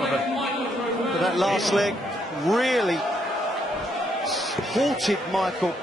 But that last leg really halted Michael.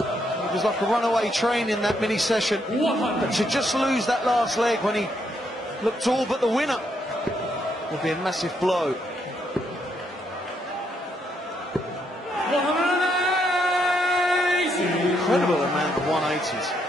It was like a runaway train in that mini session. But to just lose that last leg when he looked all but the winner would be a massive blow. Incredible amount of 180s.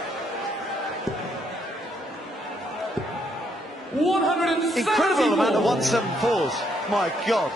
Incredible amount of 174s. My God.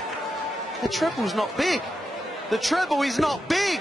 The treble's not big. The treble is not big.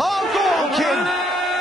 Oh, go on, Kim.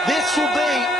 This will be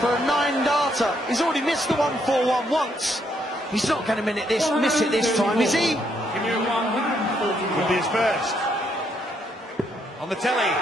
for a nine darter. He's already missed the 141 once. He's not going to miss it this, miss it this time, is he? Give me a 144. Would be his first. On the telly.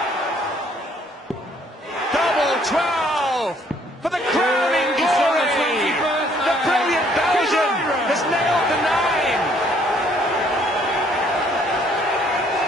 Double 12 for the crowning glory. The brilliant Belgian has nailed the nine.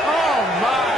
Oh my.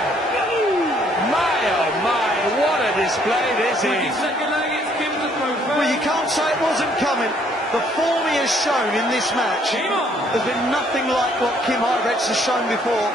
My oh my. What a display this is. Second leg, it's Kim to throw first. Well, you can't say it wasn't coming. The form he has shown in this match has been nothing like what Kim Huybrechts has shown before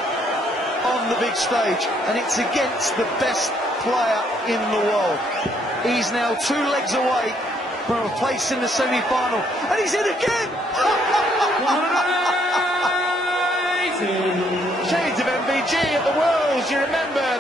on the big stage, and it's against the best player in the world. He's now two legs away from a place in the semi-final, and he's in again. Shades of MVG at the Worlds, you remember